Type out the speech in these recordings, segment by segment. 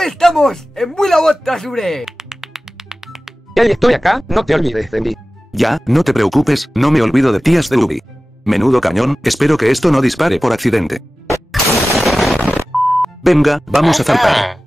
Hoy estamos en Muy la Bota, Sure. Y ahí estoy acá, no te olvides de mí. Ya, no te preocupes, no me olvido de tías de Ubi. Menudo cañón, espero que esto no dispare por accidente. Venga, vamos a zarpar.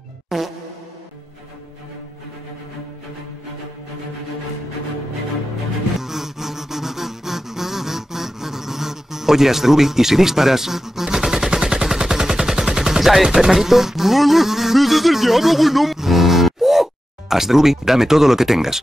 Oye Astrubi, ¿y si disparas? Ya hermanito. ¡Ese es el diablo, güey! ¡No! Asdrubi, dame todo lo que tengas.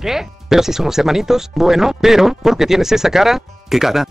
¿Qué? Pero si somos hermanitos, bueno, pero, ¿por qué tienes esa cara? ¿Qué cara?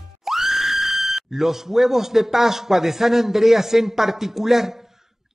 Los huevos de Pascua de San Andreas en particular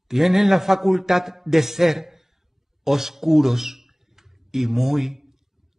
tienen la facultad de ser oscuros y muy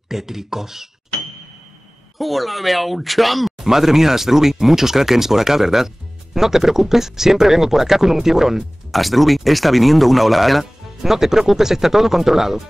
tétricos. ¡Hola! Madre mía Asdrubi, muchos krakens por acá, ¿verdad? No te preocupes, siempre vengo por acá con un tiburón. Asdrubi, está viniendo una ola ala. No te preocupes, está todo controlado.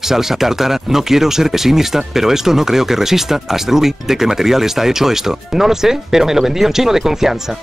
Salsa tártara, no quiero ser pesimista, pero esto no creo que resista. Asdrubi, ¿de qué material está hecho esto? No lo sé, pero me lo vendió un chino de confianza.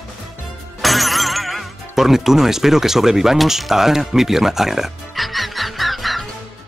Por Neptuno espero que sobrevivamos. Ah, mi pierna ara.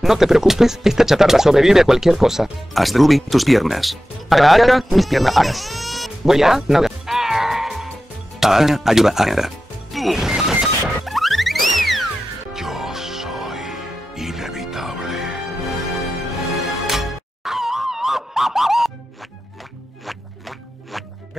No te preocupes, esta chatarra sobrevive a cualquier cosa. Asdrubi, tus piernas. Haga, haga, mis piernas hagas. Voy a nada. Ah, ayuda ara.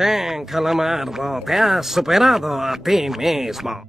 ¡Eh, calamardo! ¡Te has superado a ti mismo!